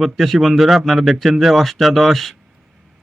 প্রত্যাশী বন্ধুরা, আপনারা দেখছেন যে অষ্টাদশ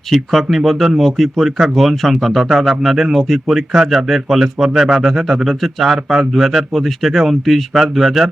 শিক্ষক নিবন্ধন মৌখিক পরীক্ষা গ্রহণ সংক্রান্ত। অর্থাৎ আপনাদের মৌখিক পরীক্ষা যাদের কলেজ পর্যায়ে বাদ আছে, তাদের হচ্ছে চার পাঁচ দুই হাজার পঁচিশ থেকে উনত্রিশ পাঁচ দুই হাজার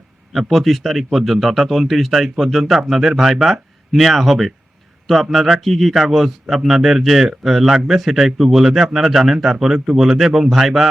পঁচিশ তারিখ পর্যন্ত। অর্থাৎ উনত্রিশ তারিখ পর্যন্ত আপনাদের ভাইবা নেওয়া হবে। তো আপনারা কি কি কাগজ আপনাদের যে লাগবে সেটা একটু বলে দেয় আপনারা জানেন, তারপরে একটু বলে দেয় এবং ভাইবা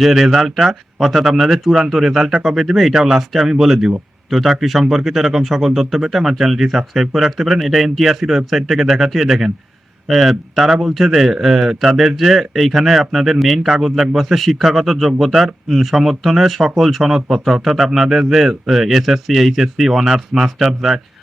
যে রেজাল্টটা, অর্থাৎ আপনাদের চূড়ান্ত রেজাল্টটা কবে দেবে, এটাও লাস্টে আমি বলে দিব। তো চাকরি সম্পর্কিত এরকম সকল তথ্য পেতে আমার চ্যানেলটি সাবস্ক্রাইব করে রাখতে পারেন। এটা এনটিআরসির ওয়েবসাইট থেকে দেখাচ্ছি দেখেন। তারা বলছে যে তাদের যে এইখানে আপনাদের মেইন কাগজ লাগবে হচ্ছে শিক্ষাগত যোগ্যতার সমর্থনের সকল সনদপত্র। অর্থাৎ আপনাদের যে এসএসসি, এইচএসসি, অনার্স, মাস্টার্স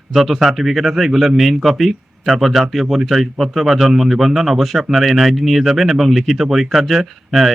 যত সার্টিফিকেট আছে, এগুলোর মেইন কপি তারপর জাতীয় পরিচয়পত্র বা জন্ম নিবন্ধন অবশ্যই আপনারা এনআইডি নিয়ে যাবেন এবং লিখিত পরীক্ষার যে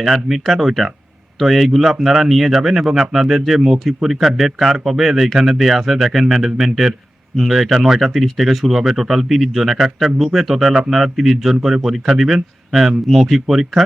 অ্যাডমিট কার্ড ওইটা। তো এইগুলো আপনারা নিয়ে যাবেন এবং আপনাদের যে মৌখিক পরীক্ষার ডেট কার কবে এইখানে দেওয়া আছে, দেখেন ম্যানেজমেন্টের এটা নয়টা তিরিশ থেকে শুরু হবে টোটাল তিরিশ জন। এক একটা গ্রুপে টোটাল আপনারা তিরিশ জন করে পরীক্ষা দিবেন মৌখিক পরীক্ষা।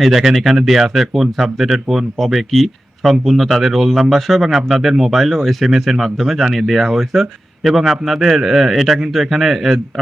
এই দেখেন এখানে দেওয়া আছে কোন সাবজেক্টের কোন, কবে, কি। সম্পূর্ণ তাদের রোল নাম্বার সহ এবং আপনাদের মোবাইল ও এস এম এস এর মাধ্যমে জানিয়ে দেওয়া হয়েছে। এবং আপনাদের এটা কিন্তু এখানে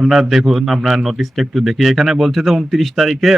আমরা দেখুন, আমরা নোটিশটা একটু দেখি। এখানে বলছে যে উনত্রিশ তারিখে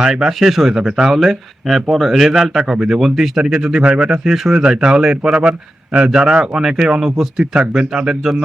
ভাইবা শেষ হয়ে যাবে। তাহলে পর রেজাল্টটা কবে দেবে? উনত্রিশ তারিখে যদি ভাইবাটা শেষ হয়ে যায়, তাহলে এরপর আবার যারা অনেকে অনুপস্থিত থাকবেন, তাদের জন্য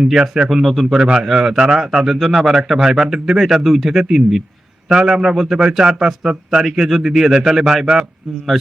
এনটিআরসি এখন নতুন করে তারা, তাদের জন্য আবার একটা ভাইবার ডেট দেবে। এটা দুই থেকে তিন দিন। তাহলে আমরা বলতে পারি চার পাঁচটা তারিখে যদি দিয়ে দেয়, তাহলে ভাইবা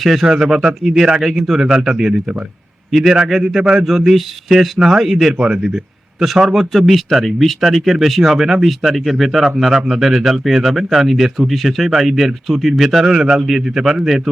শেষ হয়ে যাবে, অর্থাৎ ঈদের আগেই কিন্তু রেজাল্টটা দিয়ে দিতে পারে। ঈদের আগে দিতে পারে, যদি শেষ না হয় ঈদের পরে দিবে। তো সর্বোচ্চ বিশ তারিখ, বিশ তারিখের বেশি হবে না, বিশ তারিখের ভেতর আপনারা আপনাদের রেজাল্ট পেয়ে যাবেন, কারণ ঈদের ছুটি শেষেই বা ঈদের ছুটির ভেতরেও রেজাল্ট দিয়ে দিতে পারেন, যেহেতু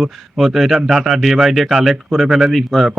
এটা data day by day collect করে ফেলে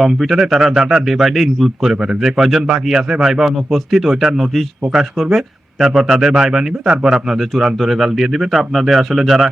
কম্পিউটারে তারা data day by day include করে ফেলে। যে কয়জন বাকি আছে ভাইবা অনুপস্থিত, ওইটার নোটিশ প্রকাশ করবে তারপর তাদের ভাইবা নিবে, তারপর আপনাদের চূড়ান্ত রেজাল্ট দিয়ে দিবে। তো আপনাদের আসলে যারা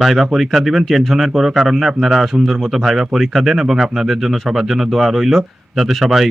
ভাইবা পরীক্ষা দিবেন টেনশনের কোনো কারণ না আপনারা সুন্দর মতো ভাইবা পরীক্ষা দেন এবং আপনাদের জন্য সবার জন্য দোয়া রইল। যাতে সবাই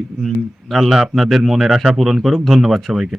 আল্লাহ আপনাদের মনের আশা পূরণ করুক। ধন্যবাদ সবাইকে।